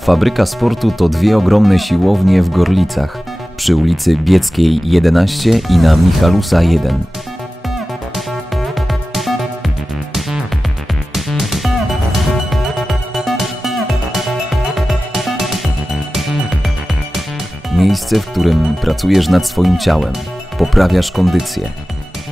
Fabryka Sportu to dwie ogromne siłownie w Gorlicach, przy ulicy Bieckiej 11 i na Michalusa 1. Miejsce, w którym pracujesz nad swoim ciałem, poprawiasz kondycję,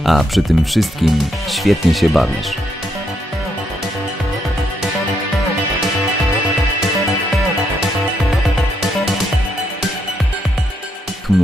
a przy tym wszystkim świetnie się bawisz.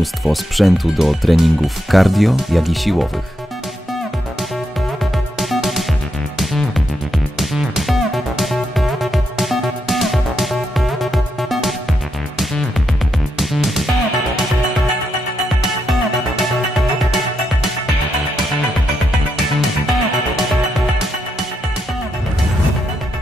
Mnóstwo sprzętu do treningów cardio, jak i siłowych.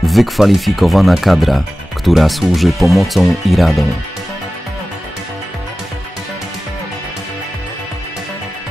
Wykwalifikowana kadra, która służy pomocą i radą.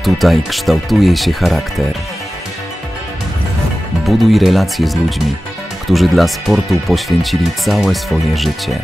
Tutaj kształtuje się charakter. Buduj relacje z ludźmi, którzy dla sportu poświęcili całe swoje życie.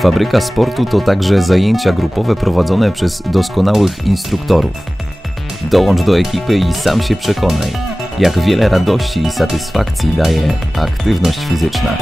Fabryka sportu to także zajęcia grupowe prowadzone przez doskonałych instruktorów. Dołącz do ekipy i sam się przekonaj, jak wiele radości i satysfakcji daje aktywność fizyczna.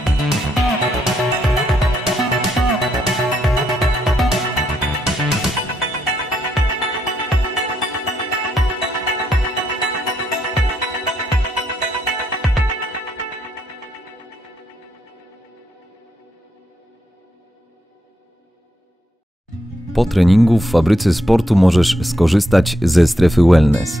Po treningu w fabryce sportu możesz skorzystać ze strefy wellness.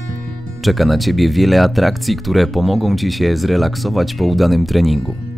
Czeka na Ciebie wiele atrakcji, które pomogą Ci się zrelaksować po udanym treningu.